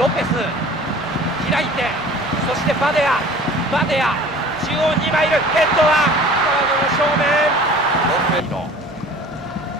ロペス開いてそしてバデアバデア中央2枚いるヘッドは正面。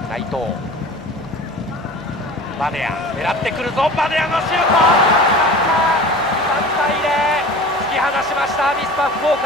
内藤。バデア狙ってくるぞ。バデアのシュート。3対0突き放しましたアビスパ福岡。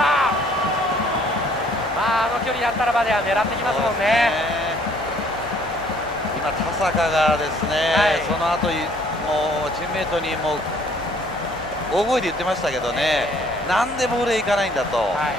まああの距離だったらバデア狙ってきますもんね。今田坂がですね、はい、その後もうチームメートにもう大声で言ってましたけどね、えー、なんでボールへ行かないんだと、はい、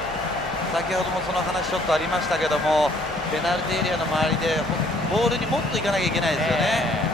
先ほどもその話ちょっとありましたけどもペナルティーエリアの周りでボールにもっと行かなきゃいけないですよね、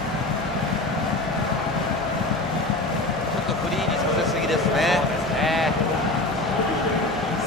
えー、ちょっとフリーにさせすぎですね。そうですね。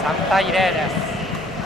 3対0です。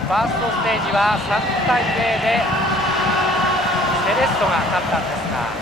ファーストステージは3対0でセレッソが勝ったんですが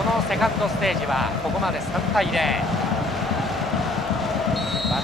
このセカンドステージはここまで3対0バ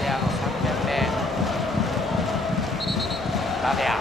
デアの3点目。バデア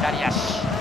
左足。得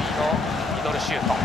意のミドルシュート。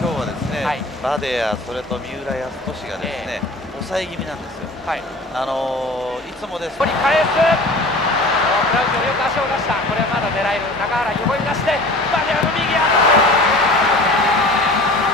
今日はですね、はい、バデアそれと三浦康俊がですね、えー抑え気味なんですよ、はい、あのー、いつもです。ここに返す。クラウよく足を出した。これはまだ狙える。中原横に出してバデアの右足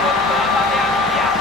今度はバデア右足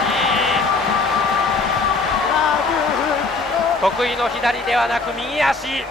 得意の左ではなく右足。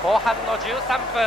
後半の13分。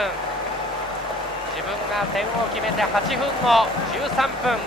自分が点を決めて8分後13分。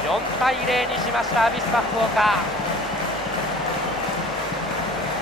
4対0にしましたアビスパ福岡。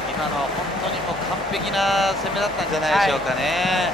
今のは本当にもう完璧な攻めだったんじゃないでしょうかね、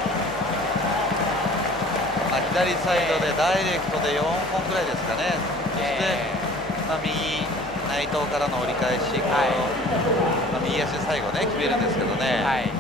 はい、まあ、左サイドでダイレクトで4本ぐらいですかね。そして、まあ、右内藤からの折り返し、はい。まあ、右足で最後ね決めるんですけどね、はい、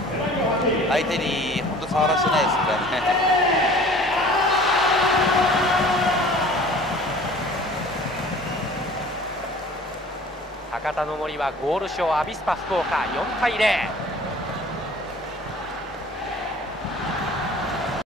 相手に本当触らせてないですからね。博多の森はゴール賞アビスパ福岡4対0